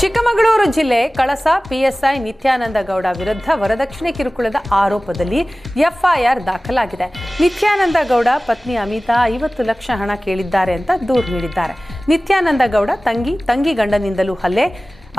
ಚಿಕ್ಕಮಗಳೂರು ಜಿಲ್ಲೆ ಕಳಸ ಪಿಎಸ್ಐ ನಿತ್ಯಾನಂದ ಗೌಡ ವಿರುದ್ಧ ವರದಕ್ಷಿಣೆ ಕಿರುಕುಳದ ಆರೋಪದಲ್ಲಿ ಎಫ್ಐಆರ್ ದಾಖಲಾಗಿದೆ. ನಿತ್ಯಾನಂದ ಗೌಡ ಪತ್ನಿ ಅಮಿತಾ ಐವತ್ತು ಲಕ್ಷ ಹಣ ಕೇಳಿದ್ದಾರೆ ಅಂತ ದೂರು ನೀಡಿದ್ದಾರೆ. ನಿತ್ಯಾನಂದ ಗೌಡ ತಂಗಿ ತಂಗಿ ಗಂಡನಿಂದಲೂ ಹಲ್ಲೆ,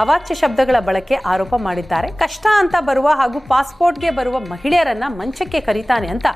ಅವಾಚ್ಯ ಶಬ್ದಗಳ ಬಳಕೆ ಆರೋಪ ಮಾಡಿದ್ದಾರೆ. ಕಷ್ಟ ಅಂತ ಬರುವ ಹಾಗೂ ಪಾಸ್ಪೋರ್ಟ್ಗೆ ಬರುವ ಮಹಿಳೆಯರನ್ನ ಮಂಚಕ್ಕೆ ಕರೀತಾನೆ ಅಂತ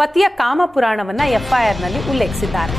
ಪತಿಯ ಕಾಮಪುರಾಣವನ್ನ ಎಫ್ಐಆರ್ನಲ್ಲಿ ಉಲ್ಲೇಖಿಸಿದ್ದಾರೆ.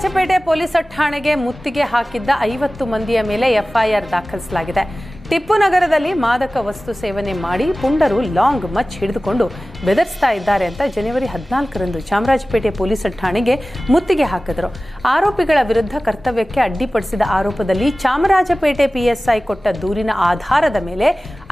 ಚಾಮರಾಜಪೇಟೆ ಪೊಲೀಸ್ ಠಾಣೆಗೆ ಮುತ್ತಿಗೆ ಹಾಕಿದ್ದ ಐವತ್ತು ಮಂದಿಯ ಮೇಲೆ ಎಫ್ಐಆರ್ ದಾಖಲಿಸಲಾಗಿದೆ. ಟಿಪ್ಪು ನಗರದಲ್ಲಿ ಮಾದಕ ವಸ್ತು ಸೇವನೆ ಮಾಡಿ ಪುಂಡರು ಲಾಂಗ್ ಮಚ್ ಹಿಡಿದುಕೊಂಡು ಬೆದರಿಸ್ತಾ ಇದ್ದಾರೆ ಅಂತ ಜನವರಿ ಹದಿನಾಲ್ಕರಂದು ಚಾಮರಾಜಪೇಟೆ ಪೊಲೀಸ್ ಠಾಣೆಗೆ ಮುತ್ತಿಗೆ ಹಾಕಿದರು. ಆರೋಪಿಗಳ ವಿರುದ್ಧ ಕರ್ತವ್ಯಕ್ಕೆ ಅಡ್ಡಿಪಡಿಸಿದ ಆರೋಪದಲ್ಲಿ ಚಾಮರಾಜಪೇಟೆ ಪಿಎಸ್ಐ ಕೊಟ್ಟ ದೂರಿನ ಆಧಾರದ ಮೇಲೆ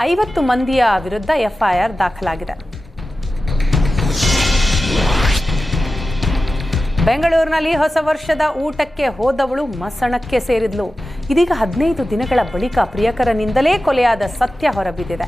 ಐವತ್ತು ಮಂದಿಯ ವಿರುದ್ಧ ಎಫ್ಐಆರ್ ದಾಖಲಾಗಿದೆ. ಬೆಂಗಳೂರಿನಲ್ಲಿ ಹೊಸ ವರ್ಷದ ಊಟಕ್ಕೆ ಹೋದವಳು ಮಸಣಕ್ಕೆ ಸೇರಿದ್ಲು. ಇದೀಗ ಹದಿನೈದು ದಿನಗಳ ಬಳಿಕ ಪ್ರಿಯಕರನಿಂದಲೇ ಕೊಲೆಯಾದ ಸತ್ಯ ಹೊರಬಿದ್ದಿದೆ.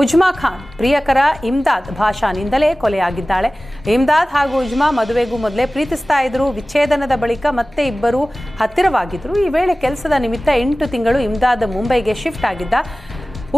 ಉಜ್ಮಾ ಖಾನ್, ಪ್ರಿಯಕರ ಇಮ್ದಾದ್ ಭಾಷಾನಿಂದಲೇ ಕೊಲೆಯಾಗಿದ್ದಾಳೆ. ಇಮ್ದಾದ್ ಹಾಗೂ ಉಜ್ಮಾ ಮದುವೆಗೂ ಮೊದಲೇ ಪ್ರೀತಿಸ್ತಾ ಇದ್ರು ವಿಚ್ಛೇದನದ ಬಳಿಕ ಮತ್ತೆ ಇಬ್ಬರು ಹತ್ತಿರವಾಗಿದ್ರು ಈ ವೇಳೆ ಕೆಲಸದ ನಿಮಿತ್ತ ಎಂಟು ತಿಂಗಳು ಇಮ್ದಾದ್ ಮುಂಬೈಗೆ ಶಿಫ್ಟ್ ಆಗಿದ್ದ.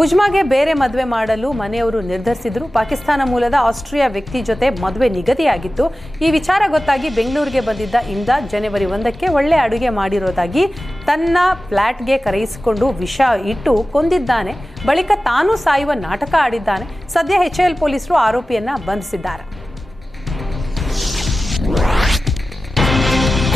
ಉಜ್ಮಾಗೆ ಬೇರೆ ಮದುವೆ ಮಾಡಲು ಮನೆಯವರು ನಿರ್ಧರಿಸಿದ್ರು. ಪಾಕಿಸ್ತಾನ ಮೂಲದ ಆಸ್ಟ್ರಿಯಾ ವ್ಯಕ್ತಿ ಜೊತೆ ಮದುವೆ ನಿಗದಿಯಾಗಿತ್ತು. ಈ ವಿಚಾರ ಗೊತ್ತಾಗಿ ಬೆಂಗಳೂರಿಗೆ ಬಂದಿದ್ದ ಇಂದ ಜನವರಿ ಒಂದಕ್ಕೆ ಒಳ್ಳೆ ಅಡುಗೆ ಮಾಡಿರೋದಾಗಿ ತನ್ನ ಫ್ಲ್ಯಾಟ್ಗೆ ಕರೆಯಿಸಿಕೊಂಡು ವಿಷ ಇಟ್ಟು ಕೊಂದಿದ್ದಾನೆ. ಬಳಿಕ ತಾನೂ ಸಾಯುವ ನಾಟಕ ಆಡಿದ್ದಾನೆ. ಸದ್ಯ ಎಚ್ಎಎಲ್ ಪೊಲೀಸರು ಆರೋಪಿಯನ್ನ ಬಂಧಿಸಿದ್ದಾರೆ.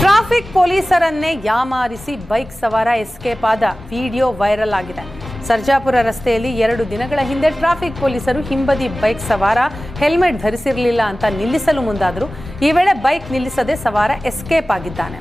ಟ್ರಾಫಿಕ್ ಪೊಲೀಸರನ್ನೇ ಯಾಮಾರಿಸಿ ಬೈಕ್ ಸವಾರ ಎಸ್ಕೇಪ್ ಆದ ವಿಡಿಯೋ ವೈರಲ್ ಆಗಿದೆ. ಸರ್ಜಾಪುರ ರಸ್ತೆಯಲ್ಲಿ ಎರಡು ದಿನಗಳ ಹಿಂದೆ ಟ್ರಾಫಿಕ್ ಪೊಲೀಸರು ಹಿಂಬದಿ ಬೈಕ್ ಸವಾರ, ಹೆಲ್ಮೆಟ್ ಧರಿಸಿರಲಿಲ್ಲ ಅಂತ ನಿಲ್ಲಿಸಲು ಮುಂದಾದರು. ಈ ವೇಳೆ ಬೈಕ್ ನಿಲ್ಲಿಸದೆ ಸವಾರ ಎಸ್ಕೇಪ್ ಆಗಿದ್ದಾನೆ.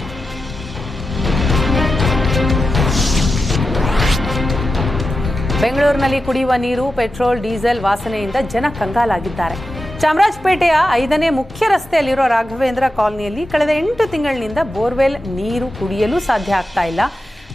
ಬೆಂಗಳೂರಿನಲ್ಲಿ ಕುಡಿಯುವ ನೀರು, ಪೆಟ್ರೋಲ್, ಡೀಸೆಲ್ ವಾಸನೆಯಿಂದ ಜನ ಕಂಗಾಲಾಗಿದ್ದಾರೆ. ಚಾಮರಾಜಪೇಟೆಯ ಐದನೇ ಮುಖ್ಯ ರಸ್ತೆಯಲ್ಲಿರೋ ರಾಘವೇಂದ್ರ ಕಾಲನಿಯಲ್ಲಿ ಕಳೆದ ಎಂಟು ತಿಂಗಳಿನಿಂದ ಬೋರ್ವೆಲ್ ನೀರು ಕುಡಿಯಲು ಸಾಧ್ಯ ಆಗ್ತಾ ಇಲ್ಲ.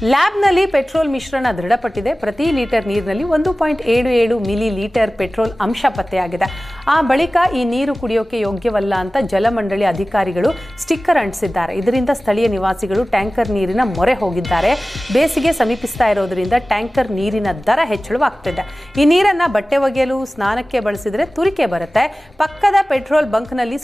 ಲ್ಯಾಬ್ನಲ್ಲಿ ಪೆಟ್ರೋಲ್ ಮಿಶ್ರಣ ದೃಢಪಟ್ಟಿದೆ. ಪ್ರತಿ ಲೀಟರ್ ನೀರಿನಲ್ಲಿ ಒಂದು ಪಾಯಿಂಟ್ ಏಳು ಏಳು ಮಿಲಿ ಲೀಟರ್ ಪೆಟ್ರೋಲ್ ಅಂಶ ಪತ್ತೆಯಾಗಿದೆ. ಆ ಬಳಿಕ ಈ ನೀರು ಕುಡಿಯೋಕೆ ಯೋಗ್ಯವಲ್ಲ ಅಂತ ಜಲಮಂಡಳಿ ಅಧಿಕಾರಿಗಳು ಸ್ಟಿಕ್ಕರ್ ಅಂಟಿಸಿದ್ದಾರೆ. ಇದರಿಂದ ಸ್ಥಳೀಯ ನಿವಾಸಿಗಳು ಟ್ಯಾಂಕರ್ ನೀರಿನ ಮೊರೆ ಹೋಗಿದ್ದಾರೆ. ಬೇಸಿಗೆ ಸಮೀಪಿಸ್ತಾ ಇರೋದ್ರಿಂದ ಟ್ಯಾಂಕರ್ ನೀರಿನ ದರ ಹೆಚ್ಚಳವಾಗ್ತಿದೆ. ಈ ನೀರನ್ನು ಬಟ್ಟೆ ಒಗೆಯಲು, ಸ್ನಾನಕ್ಕೆ ಬಳಸಿದರೆ ತುರಿಕೆ ಬರುತ್ತೆ. ಪಕ್ಕದ ಪೆಟ್ರೋಲ್ ಬಂಕ್ನಲ್ಲಿ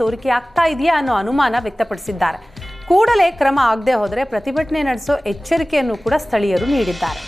ಸೋರಿಕೆ ಆಗ್ತಾ ಇದೆಯಾ ಅನ್ನೋ ಅನುಮಾನ ವ್ಯಕ್ತಪಡಿಸಿದ್ದಾರೆ. ಕೂಡಲೇ ಕ್ರಮ ಆಗದೆ ಹೋದರೆ ಪ್ರತಿಭಟನೆ ನಡೆಸೋ ಎಚ್ಚರಿಕೆಯನ್ನು ಕೂಡ ಸ್ಥಳೀಯರು ನೀಡಿದ್ದಾರೆ.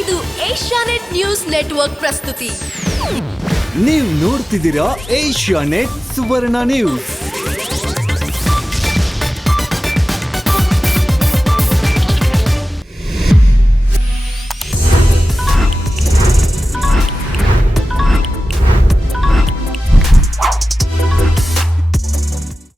ಇದು ಏಷ್ಯಾನೆಟ್ ನ್ಯೂಸ್ ನೆಟ್ವರ್ಕ್ ಪ್ರಸ್ತುತಿ. ನೀವು ನೋಡ್ತಿದ್ದೀರಾ ಏಷ್ಯಾ ನೆಟ್ ಸುವರ್ಣ ನ್ಯೂಸ್.